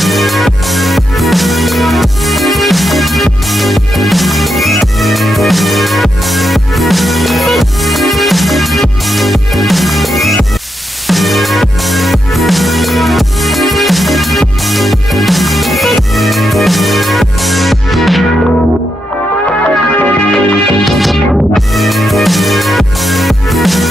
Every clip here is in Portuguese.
Música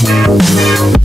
Música